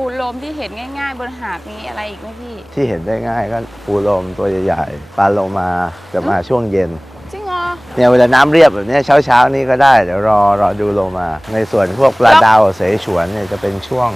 ปูลมที่เห็นง่ายๆ บนหาดนี้อะไรอีกไหมพี่ ที่เห็นได้ง่ายก็ปูลมตัวใหญ่ๆปลาโลมาจะมาช่วงเย็นจริงเหรอเนี่ยเวลาน้ำเรียบแบบเนี้ยเช้าๆนี้ก็ได้เดี๋ยวรอรอดูโลมา ในส่วนพวกปลาดาวเสฉวนเนี่ยจะเป็นช่วง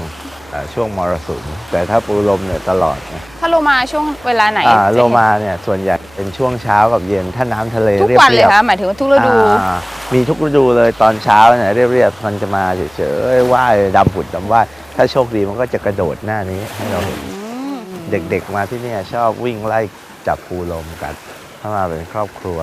เอ่อช่วงมรสุมแต่ถ้าปูลมเนี่ยตลอดนะ ถ้าโลมาช่วงเวลาไหนอ่าจะเห็นโลมาเนี่ยส่วนใหญ่เป็นช่วงเช้ากับเย็นถ้าน้ำทะเลทุกเรียบวันเลยๆคะหมายถึงว่าทุกฤดู อ่ามีทุกฤดูเลยตอนเช้าเนี่ยเรียบๆมันจะมาเฉยๆว่ายดำผุดดำว่าย ถ้าโชคดีมันก็จะกระโดดหน้านี้ให้เราเห็นอืมเด็กๆมาที่เนี่ยชอบวิ่งไล่จับปูลมกัน ถ้ามาเป็นครอบครัว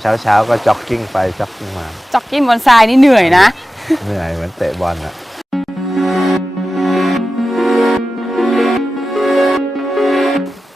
เช้าๆก็จ็อกกิ้งไปจ็อกกิ้งมา จ็อกกิ้งบนทรายนี่เหนื่อยนะ เหนื่อยเหมือนเตะบอลอะ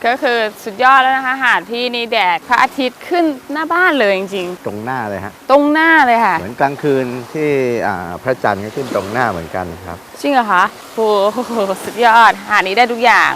ก็คือสุดยอดแล้วนะคะหาดพี่นี่แดดพระอาทิตย์ขึ้นหน้าบ้านเลยจริงตรงหน้าเลยฮะ ๆ ตรงหน้าเลยค่ะ เหมือนกลางคืนที่อ่าพระจันทร์ก็ขึ้นตรงหน้าเหมือนกันครับ จริงเหรอคะโอ้โหสุดยอด หาดนี้ได้ทุกอย่าง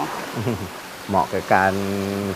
เหมาะกับการ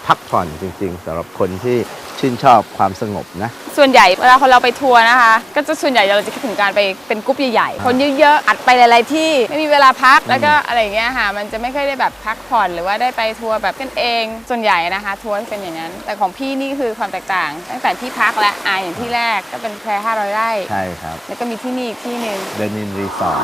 พักผ่อนจริงๆสำหรับคนที่ชื่นชอบความสงบนะ ส่วนใหญ่เวลาคนเราไปทัวร์นะคะ ก็จะส่วนใหญ่เราจะคิดถึงการไปเป็นกรุ๊ปใหญ่ๆ คนเยอะๆ อัดไปหลายๆที่ไม่มีเวลาพักแล้วก็อะไรอย่างเงี้ยค่ะ มันจะไม่ค่อยได้แบบพักผ่อนหรือว่าได้ไปทัวร์แบบกันเอง ส่วนใหญ่นะคะ ทัวร์เป็นอย่างนั้น แต่ของพี่นี่คือความแตกต่าง ตั้งแต่ที่พักและอาอย่างที่แรกก็เป็นแพร500ไร่ใช่ครับแล้วก็มีที่นี่อีกที่หนึ่งเดนินรีสอร์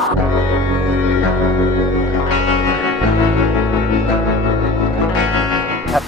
ท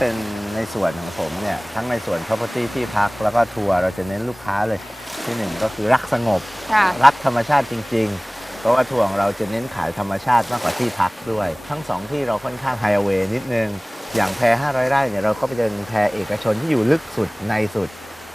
เป็นในส่วนของผมเนี่ยทั้งในส่วน property ที่พักแล้วก็ทัวร์เราจะเน้นลูกค้าเลยที่หนึ่งก็คือรักสงบ ค่ะ รักธรรมชาติจริง ๆ เพราะว่าทัวร์ของเราจะเน้นขายธรรมชาติมากกว่าที่พักด้วย ทั้งสองที่เราค่อนข้างไฮเวย์นิดนึง อย่างแพ500 ไร่เนี่ยเราก็ไปเดินแพเอกชนที่อยู่ลึกสุดในสุด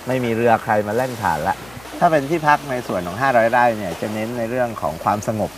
ไม่มีเรือใครมาเล่นผ่านละ ถ้าเป็นที่พักในส่วนของ 500 ไร่เนี่ยจะเน้นในเรื่องของความสงบ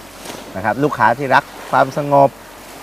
นะครับลูกค้าที่รักความสงบ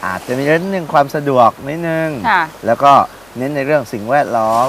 อาจจะมีเน้นเรื่องความสะดวกนิดนึง ค่ะ แล้วก็ เน้นในเรื่องสิ่งแวดล้อม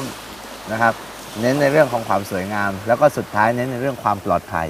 นะครับ เน้นในเรื่องของความสวยงาม แล้วก็สุดท้ายเน้นในเรื่องความปลอดภัย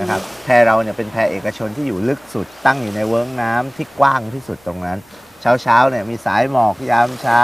นะครับแพเราเนี่ยเป็นแพเอกชนที่อยู่ลึกสุด ตั้งอยู่ในเวิ้งน้ำที่กว้างที่สุดตรงนั้น เช้าเช้าๆเนี่ยมีสายหมอกยามเช้า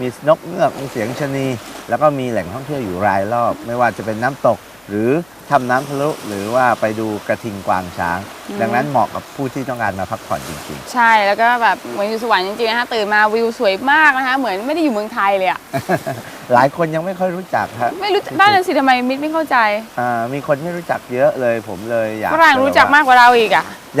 มีนกเงือกมีเสียงชะนี แล้วก็มีแหล่งท่องเที่ยวอยู่รายรอบ ไม่ว่าจะเป็นน้ำตก หรือทำน้ำทะลุหรือว่าไปดูกระทิงกวางช้างอืมดังนั้นเหมาะกับผู้ที่ต้องการมาพักผ่อนจริงใช่แล้วก็แบบเหมือนอยู่สวรรค์จริงๆนะคะตื่นมาวิวสวยมากนะคะเหมือนไม่ได้อยู่เมืองไทยเลยอะๆหลายคนยังไม่ค่อยรู้จักครับไม่รู้บ้านนั้นสิทำไมมิตรไม่เข้าใจอ่ามีคนไม่รู้จักเยอะเลยผมเลยอยากฝรั่งจะรู้จักแบบว่มากกว่าเราอีกอะอ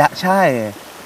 ยากใช่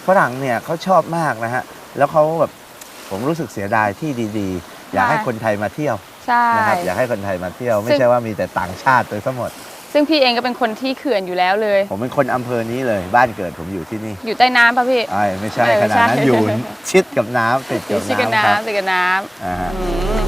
ฝรั่งเนี่ยเขาชอบมากนะฮะแล้วเขาแบบผมรู้สึกเสียดายที่ดีๆ อยากให้คนไทยมาเที่ยวใช่นะครับอยากให้คนไทยมาเที่ยว ไม่ซึ่งใช่ว่ามีแต่ต่างชาติโดยทั้งหมด ซึ่งพี่เองก็เป็นคนที่เขื่อนอยู่แล้วเลย ผมเป็นคนอำเภอนี้เลย บ้านเกิดผมอยู่ที่นี่ อยู่ใต้น้ำป่ะพี่ไอ้ไม่ใช่ไม่ขนาดนั้นใช่อยู่ชิดกับน้ำติดอยู่กับชิดกับน้ำครับน้ำติดกับน้อ่าฮะำอืม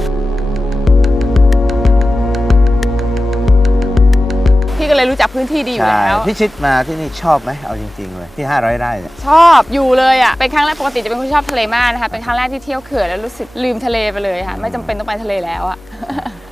พี่ก็เลยรู้จักพื้นที่ดีอยู่ใช่แล้ว พี่ชิดมาที่นี่ชอบไหมเอาจริง ๆ เลยที่ 500 ไร่เนี่ย ชอบอยู่เลยอะเป็นครั้งแรกปกติจะเป็นคนชอบทะเลมากนะคะเป็นครั้งแรกที่เที่ยวเขื่อนแล้วรู้สึกลืมทะเลไปเลยค่ะ ไม่จำเป็นต้องไปทะเลแล้วอะ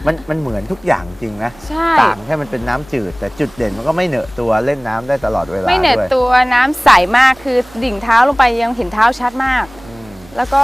มันมันเหมือนทุกอย่างจริงนะ ใช่ ต่างแค่มันเป็นน้ำจืด แต่จุดเด่นมันก็ไม่เหนอะตัวเล่นน้ำได้ตลอดเวลาไม่เหน็ดด้วยตัวน้ำใสมากคือดิ่งเท้าลงไปยังเห็นเท้าชัดมาก อืมแล้วก็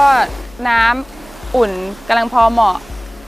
น้ำอุ่นกำลังพอเหมาะ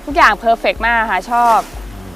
ทุกอย่างเพอร์เฟกมากค่ะชอบ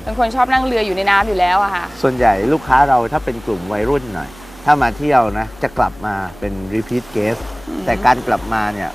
เป็นคนชอบนั่งเรืออยู่ในน้ำอยู่แล้วอะค่ะ ส่วนใหญ่ลูกค้าเราถ้าเป็นกลุ่มวัยรุ่นหน่อย ถ้ามาเที่ยวนะ จะกลับมาเป็น repeat guest แต่การกลับมาเนี่ย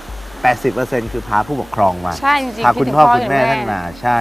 80%คือพาผู้ปกครองมา ใช่จริงๆพาคิดคุณถึงพ่อพ่อคุณแม่ถึงท่านมาใช่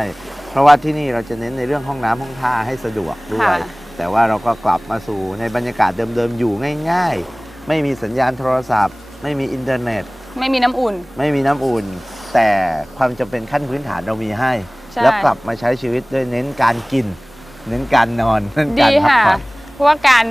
เพราะว่าที่นี่เราจะเน้นในเรื่องห้องน้ำห้องท่าให้สะดวกด้วย ค่ะ แต่ว่าเราก็กลับมาสู่ในบรรยากาศเดิมๆ อยู่ง่ายๆ ไม่มีสัญญาณโทรศัพท์ ไม่มีอินเทอร์เน็ต ไม่มีน้ำอุ่น ไม่มีน้ำอุ่น แต่ความจำเป็นขั้นพื้นฐานเรามีให้ ใช่ แล้วกลับมาใช้ชีวิตด้วยเน้นการกิน เน้นการนอนเน้นการดีพักค่ะ ผ่อน เพราะว่าการ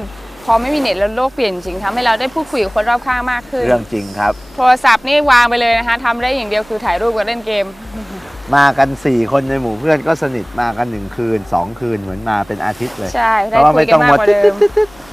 พอไม่มีเน็ตแล้วโลกเปลี่ยนจริงทำให้เราได้พูดคุยกับคนรอบข้างมากขึ้น เรื่องจริงครับ โทรศัพท์นี่วางไปเลยนะคะทำได้อย่างเดียวคือถ่ายรูปกับเล่นเกม มากัน 4 คนในหมู่เพื่อนก็สนิทมากัน 1 คืน 2 คืนเหมือนมาเป็นอาทิตย์เลยใช่เพได้ราะว่าคุไม่ยกัต้อนงมากมากกว่าเดิม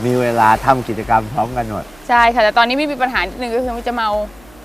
มีเวลาทำกิจกรรมพร้อมกันหมด ใช่ค่ะแต่ตอนนี้ไม่มีปัญหาที่หนึ่งก็คือมันจะเมา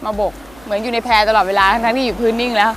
มาบก เหมือนอยู่ในแพตลอดเวลาทั้งที่อยู่พื้นนิ่งแล้ว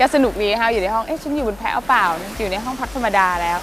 ก็สนุกดีนะคะอยู่ในห้องเอ๊ะฉันอยู่บนแพเอาเปล่าอยู่ในห้องพักธรรมดาแล้ว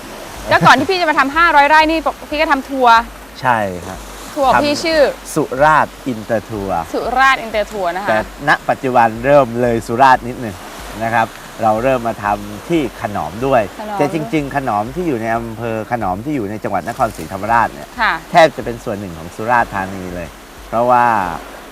แล้วก่อนที่พี่จะมาทำ500 ไร่นี่ปกพี่ก็ทำทัวร์ใช่ครับ ทัวร์ของทำพี่ชื่อ สุราษฎร์อินเตอร์ทัวร์สุราษฎร์อินเตอร์ทัวร์นะคะแต่ณปัจจุบันเริ่มเลยสุราษฎร์นิดหนึ่งนะครับ เราเริ่มมาทำที่ขนอมด้วยขนอมแต่จริง ๆ ขนอมที่อยู่ในอำเภอขนอมที่อยู่ในจังหวัดนครศรีธรรมราชเนี่ยค่ะแทบจะเป็นส่วนหนึ่งของสุราษฎร์ธานีเลย เพราะว่า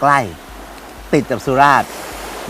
ใกล้ติดกับสุราษฎร์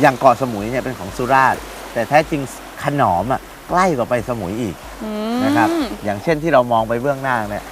อย่างเกาะสมุยเนี่ยเป็นของสุราษฎร์แต่แท้จริงขนอมอะใกล้กว่าไปสมุยอีก อืมนะครับ อย่างเช่นที่เรามองไปเบื้องหน้าเนี่ย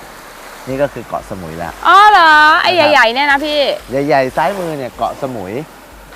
นี่ก็คือเกาะสมุยแล้ว อ๋อเหรอไอ้นะครับ ใหญ่ๆเนี่ยนะพี่ ใหญ่ๆซ้ายมือเนี่ยเกาะสมุย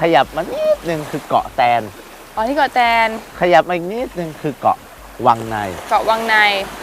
ขยับมานิดนึงคือเกาะแตน อ๋อที่เกาะแตนขยับมาอีกนิดนึงคือเกาะวังใน เกาะวังใน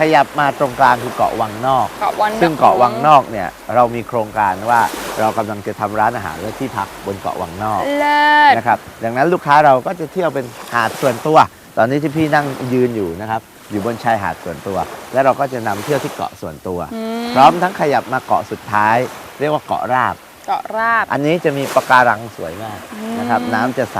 ขยับมาตรงกลางคือเกาะวังนอก เกาะวังซึ่งเกาะวังนอกเนี่ยเรามีโครงการว่าเรากำลังจะทำร้านอาหารและที่พักบนเกาะวังนอกเลิศนะครับ ดังนั้นลูกค้าเราก็จะเที่ยวเป็นหาดส่วนตัว ตอนนี้ที่พี่นั่งยืนอยู่นะครับอยู่บนชายหาดส่วนตัว และเราก็จะนำเที่ยวที่เกาะส่วนตัวมพร้อมทั้งขยับมาเกาะสุดท้าย เรียกว่าเกาะราบ เกาะราบ อันนี้จะมีปะการังสวยมากอืมนะครับ น้ำจะใส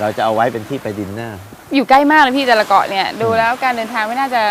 เราจะเอาไว้เป็นที่ไปดินเนอร์ อยู่ใกล้มากเลยพี่แต่ละเกาะเนี่ย ดูแล้วการเดินทางไม่น่าจะ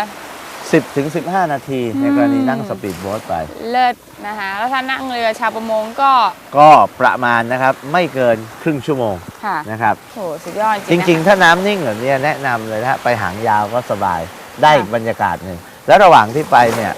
10ถึง15 นาทีในกรณีนั่งสปีดโบ๊ทไป เลิศนะคะแล้วถ้านั่งเรือชาวประมงก็ ก็ประมาณนะครับไม่เกินครึ่งชั่วโมงค่ะนะครับโหสุดยอดจจริงๆริง ๆ ถ้าน้ำนิ่งแบบนี้แนะนำเลยนะฮะไปหางยาวก็สบายได้อีกบรรยากาศหนึ่งแล้วระหว่างที่ไปเนี่ย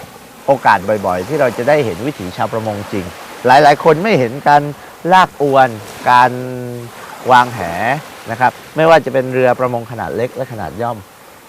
โอกาสบ่อยๆ ที่เราจะได้เห็นวิถีชาวประมงจริง หลายๆ คนไม่เห็นการลากอวน การวางแหนะครับ ไม่ว่าจะเป็นเรือประมงขนาดเล็กและขนาดย่อม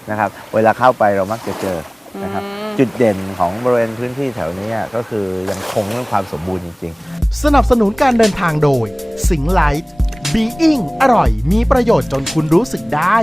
นะครับ เวลาเข้าไปเรามักจะเจอ นะครับอืมจุดเด่นของบริเวณพื้นที่แถวนี้ก็คือยังคงเรื่องความสมบูรณ์จริง ๆ สนับสนุนการเดินทางโดย สิงไลท์บีอิงอร่อย มีประโยชน์จนคุณรู้สึกได้